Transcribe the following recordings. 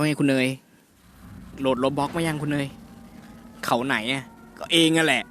ว่าไงคุณเนยโหลดโรบล็อกมายังคุณเนยเขาไหนอะก็เองอะแหละ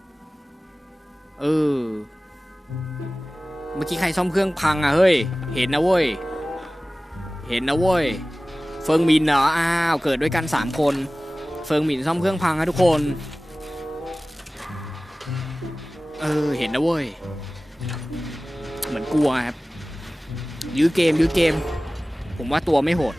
เออ เมื่อกี้ใครซ่อมเครื่องพังอะเฮ้ย เห็นนะเว้ย เห็นนะเว้ย เฟิงมินเหรออ้าวเกิดด้วยกันสามคน เฟิงมินซ่อมเครื่องพังนะทุกคน เออ เห็นนะเว้ย เหมือนกลัวครับยื้อเกมยื้อเกม ผมว่าตัวไม่โหด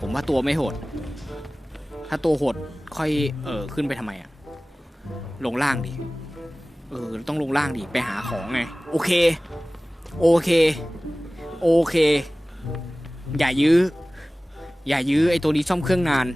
ผมว่าตัวไม่โหด ถ้าตัวโหดค่อยเออขึ้นไปทำไมอะลงล่างดิเออต้องลงล่างดิไปหาของไงโอเค โอเค โอเค อย่ายื้อ อย่ายื้อไอตัวนี้ซ่อมเครื่องนาน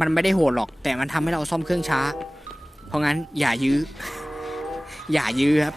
มันไม่ได้โหดหรอก แต่มันทำให้เราซ่อมเครื่องช้า เพราะงั้น อย่ายื้อ อย่ายื้อครับ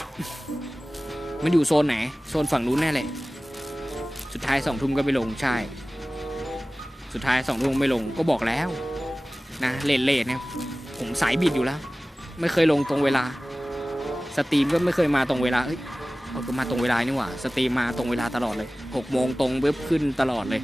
มันอยู่โซนไหน โซนฝั่งนู้นแน่เลย สุดท้ายสองทุ่มก็ไปลงใช่ สุดท้ายสองทุ่มไม่ลงก็บอกแล้วนะเลนเลนเนี่ยผมสายบิดอยู่แล้ว ไม่เคยลงตรงเวลา สตรีมก็ไม่เคยมาตรงเวลาเอ้ยเอาก็มาตรงเวลานี่หว่า สตรีมมาตรงเวลาตลอดเลยหกโมงตรงเว็บขึ้นตลอดเลย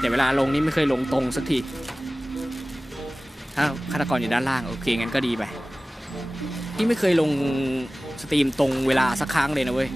แต่เวลาลงนี่ไม่เคยลงตรงสักทีถ้าฆาตกรอยู่ด้านล่างโอเคงั้นก็ดีไปที่ไม่เคยลงสตรีมตรงเวลาสักครั้งเลยนะเว้ย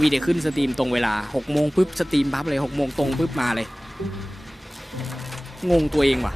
มีแต่ขึ้นสตรีมตรงเวลา6โมงปุ๊บสตรีมปั๊บเลย6โมงตรงปุ๊บมาเลย งงตัวเองว่ะ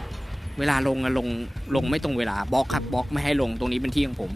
เวลาลงอะลงลงไม่ตรงเวลาบล็อกครับบล็อกไม่ให้ลงตรงนี้เป็นที่ของผม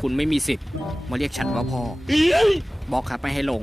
คุณไม่มีสิทธิ์มาเรียกฉันว่าพ่อบล็อกครับไม่ให้ลง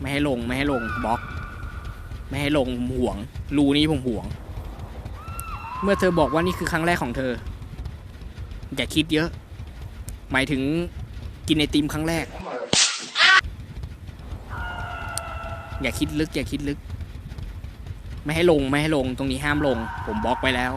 ไม่ให้ลงไม่ให้ลงบล็อก ไม่ให้ลงผมห่วง รูนี้ผมห่วง เมื่อเธอบอกว่านี่คือครั้งแรกของเธอ อย่าคิดเยอะ หมายถึงกินไอติมครั้งแรก อย่าคิดลึก อย่าคิดลึก ไม่ให้ลงไม่ให้ลงตรงนี้ห้ามลง ผมบล็อกไว้แล้ว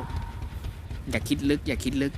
อย่าคิดลึก อย่าคิดลึก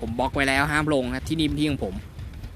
ผมบล็อกไว้แล้วห้ามลงนะที่นี่เป็นที่ของผม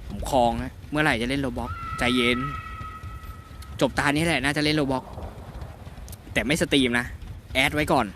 ผมคลองนะเมื่อไหร่จะเล่นโรบ็อกใจเย็น จบตานี้แหละน่าจะเล่นโรบ็อกแต่ไม่สตรีมนะ แอดไว้ก่อน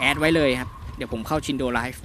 แอดไว้เลยครับ เดี๋ยวผมเข้าชินโดไลฟ์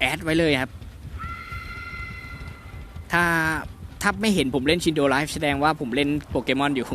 แอดไว้เลยครับ ถ้าถ้าไม่เห็นผมเล่นชินโดไลฟ์แสดงว่าผมเล่นโปเกมอนอยู่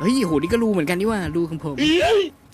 เฮ้ยโหนี่ก็รู้เหมือนกันนี่ว่ารู้ของผม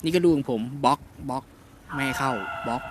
นี่ก็รู้ของผมบล็อกบล็อกไม่ให้เข้าบล็อก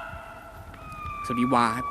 สวัสดีวาครับ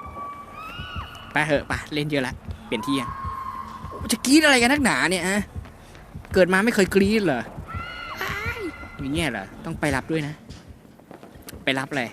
ไปเหอะไปเล่นเยอะละเปลี่ยนที่อะจะกรี๊ดอะไรกันนักหนาเนี่ยฮะเกิดมาไม่เคยกรี๊ดเหรออ้ายอย่างเงี้ยเหรอต้องไปรับด้วยนะ ไปรับอะไร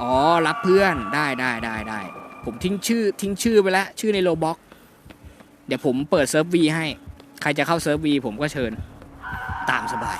อ๋อรับเพื่อนได้ได้ได้ได้ผมทิ้งชื่อทิ้งชื่อไปแล้วชื่อในโลบ็อกเดี๋ยวผมเปิดเซิร์ฟวีให้ ใครจะเข้าเซิร์ฟวีผมก็เชิญ ตามสบาย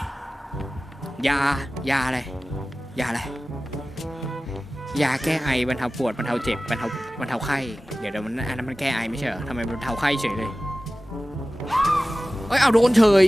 ยายาอะไร ยาอะไร ยาแก้ไอบรรเทาปวดบรรเทาเจ็บบรรเทาบรรเทาไข้ เดี๋ยวเดี๋ยวมันอันนั้นมันแก้ไอไม่ใช่เหรอทำไมบรรเทาไข้เฉยเลยเอ้ยเอาโดนเฉย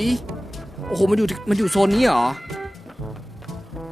โอ้โห มันอยู่ มันอยู่โซนนี้เหรอ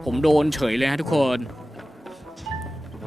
ผมโดนเฉยเลยนะทุกคน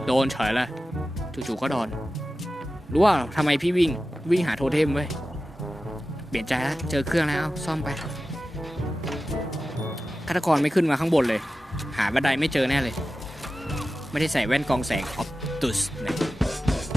โดนเฉยเลยจู่ๆก็โดน รู้ว่าทำไมพี่วิ่ง วิ่งหาโทเทมเว้ย เปลี่ยนใจแล้ว เจอเครื่องแล้ว ซ่อมไป ฆาตกรไม่ขึ้นมาข้างบนเลย หาบันไดไม่เจอแน่เลย ไม่ได้ใส่แว่นกองแสงออปตุสนะ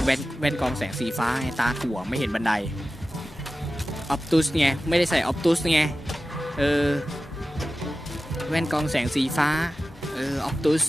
แว่นแว่นกองแสงสีฟ้าตาถั่วไม่เห็นบันไดออปตุสไงไม่ได้ใส่ออปตุสไงเออแว่นกองแสงสีฟ้าเออออปตุส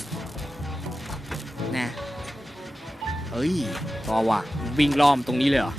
นะเฮ้ยรอว่ะวิ่งล้อมตรงนี้เลยเหรอ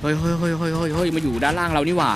เฮ้ยเฮ้ยเฮ้ยเฮ้ยเฮ้ยเฮ้ยมาอยู่ด้านล่างเรานี่หว่า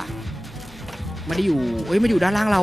ไม่ได้อยู่เฮ้ยมาอยู่ด้านล่างเรา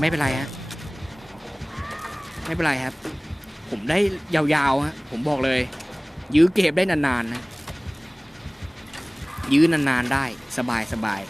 ไม่เป็นไรฮะไม่เป็นไรครับ ผมได้ยาวๆฮะผมบอกเลย ยื้อเกมได้นานๆนะยื้อนานๆได้สบายสบาย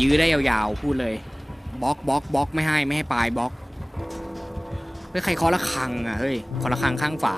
ยื้อได้ยาวๆพูดเลยบล็อกบล็อกบล็อกไม่ให้ไม่ให้ปลายบล็อกเฮ้ยใครเคาะระฆังอะเฮ้ยเคาะระฆังข้างฝา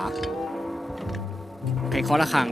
ใครเคาะระฆัง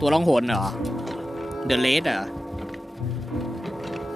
ตัวล่องหนเหรอเดอะเลสเหรอ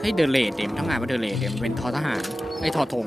เฮ้ยเดอะเลสเดี๋ยวมันต้องอ่านว่าเดอะเลสเดี๋ยวมันเป็นทอทหารไอ้ทอธง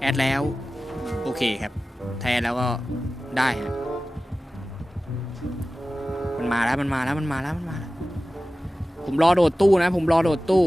แอดแล้ว โอเคครับ แทนแล้วก็ได้ฮะมันมาแล้วมันมาแล้วมันมาแล้วมันมาแล้วผมรอโดดตู้นะ ผมรอโดดตู้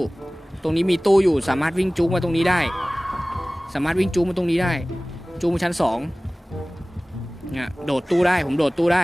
ตรงนี้มีตู้อยู่สามารถวิ่งจูงมาตรงนี้ได้ สามารถวิ่งจูงมาตรงนี้ได้จูงมาชั้นสองเนี่ยโดดตู้ได้ผมโดดตู้ได้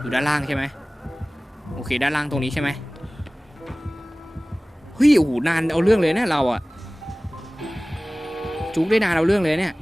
อยู่ด้านล่างใช่ไหมโอเคด้านล่างตรงนี้ใช่ไหม ฮ้ยโอ้โหนานเอาเรื่องเลยเนี่ยเราอะจุกได้นานเอาเรื่องเลยเนี่ย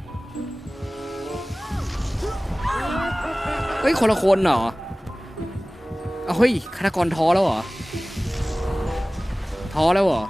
เฮ้ยคนละคนเหรอเอาเฮ้ยฆาตกรท้อแล้วเหรอท้อแล้วเหรอ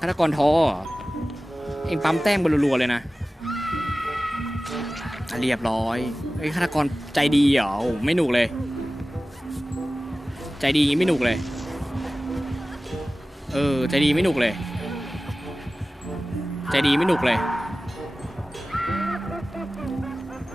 ฆาตกรท้อเองปั๊มแต้มบนรัวๆเลยนะเรียบร้อยเฮ้ฆาตกรใจดีเหรอไม่หนุกเลย ใจดีอย่งงี้ไม่หนุกเลย เออ ใจดีไม่หนุกเลย ใจดีไม่หนุกเลย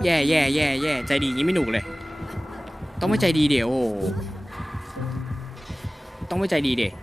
แย่แย่แย่แย่ใจดีอย่งี้ไม่หนุกเลย ต้องไม่ใจดีเดี๋ยวต้องไม่ใจดีเดี๋ยว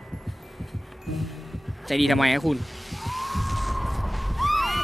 ใจดีทำไมฮะคุณ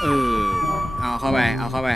เออ เอาเข้าไป เอาเข้าไป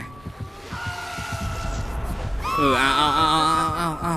เออ เอาเอาเอาเอาเอาเอา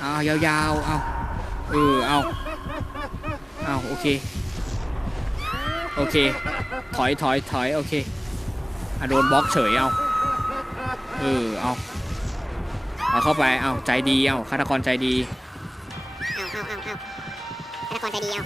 เอายาวๆ เอา เออ เอา อาโอเค โอเค ถอยถอยถอยโอเคอะโดนบล็อกเฉยเอาเออเอาเอาเข้าไปเอาใจดีเอาฆาตกรใจดีเอาเอาเอาเอาฆาตกรใจดีเอา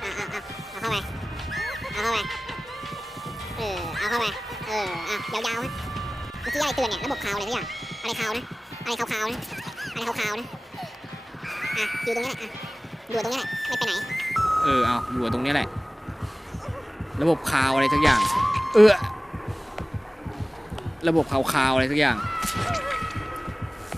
เอาเอาเอาเข้าไปเอาเข้าไปเออเอาเข้าไปเออเอายาวๆนะเมื่อกี้อะไรเตือนเนี่ยระบบคาวอะไรสักอย่างอะไรคาวนะอะไรคาวๆนะอะไรคาวๆนะอะอยู่ตรงนี้แหละอะ อยู่ตรงนี้แหละไม่ไปไหน เออเอาอยู่ตรงนี้แหละ ระบบคาวอะไรสักอย่าง เออ ระบบคาวคาวอะไรสักอย่าง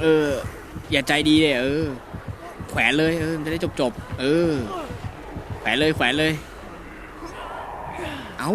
เออ อย่าใจดีเลยเออ แขวนเลยเออจะได้จบจบเออ แขวนเลยแขวนเลย เอา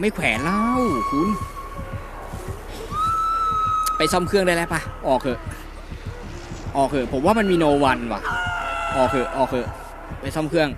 ไม่แขวนแล้วคุณ ไปซ่อมเครื่องได้แล้วปะออกเถอะ ออกเถอะผมว่ามันมีโนวันว่ะ ออกเถอะออกเถอะไปซ่อมเครื่อง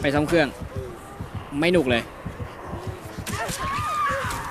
ไปซ่อมเครื่อง ไม่หนุกเลย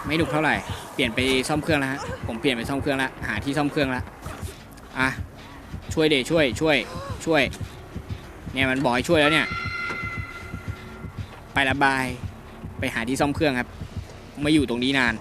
ไม่หนุกเท่าไหร่ เปลี่ยนไปซ่อมเครื่องแล้วฮะ ผมเปลี่ยนไปซ่อมเครื่องแล้ว หาที่ซ่อมเครื่องแล้ว อะ ช่วยเดช่วย ช่วย ช่วย เนี่ยมันบอกให้ช่วยแล้วเนี่ย ไประบาย ไปหาที่ซ่อมเครื่องครับ ไม่อยู่ตรงนี้นาน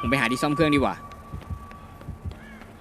ผมไปหาที่ซ่อมเครื่องดีกว่า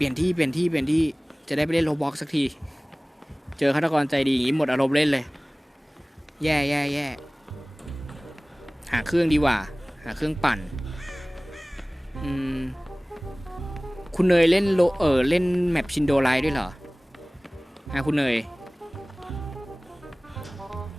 ปลี่ยนที่เปลี่ยนที่เปลี่ยนที่จะได้ไปเล่นโรบ็อกสักที เจอฆาตกรใจดีอย่างนี้หมดอารมณ์เล่นเลย แย่แย่แย่หาเครื่องดีกว่า หาเครื่องปั่น อืม คุณเนยเล่นโลเออเล่นแมปชินโดไลด้วยเหรอฮะคุณเนย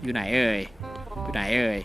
อยู่ไหนเอ่ย อยู่ไหนเอ่ย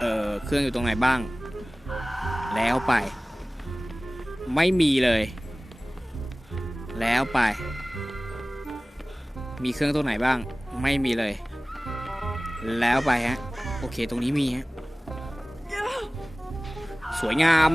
เออเครื่องอยู่ตรงไหนบ้าง แล้วไป ไม่มีเลย แล้วไป มีเครื่องตัวไหนบ้าง ไม่มีเลย แล้วไปฮะ โอเคตรงนี้มีฮะ สวยงาม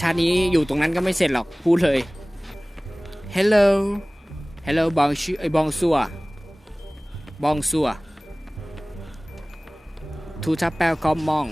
ชาตินี้อยู่ตรงนั้นก็ไม่เสร็จหรอก พูดเลย Hello Hello บองชื่อไอ้บองซัวบองซัวทูทับแปลกอมมอง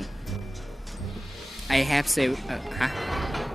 I have s e v เออฮะ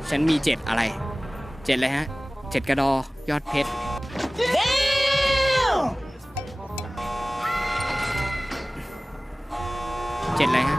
ฉันมีเจ็ดอะไรเจ็ดเลยฮะเจ็ดกระดอยอดเพชรเจ็ดเลยฮะ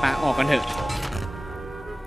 ไปออกกันเถอะ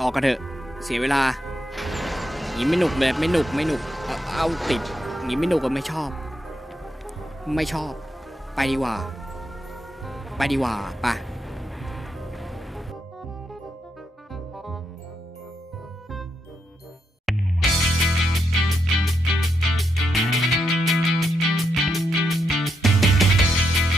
ออกกันเถอะ เสียเวลาอย่างนี้ไม่หนุกเลยไม่หนุกไม่หนุกเอาเอาติดอย่างนี้ไม่หนุกก็ไม่ชอบ ไม่ชอบ ไปดีกว่า ไปดีกว่าไป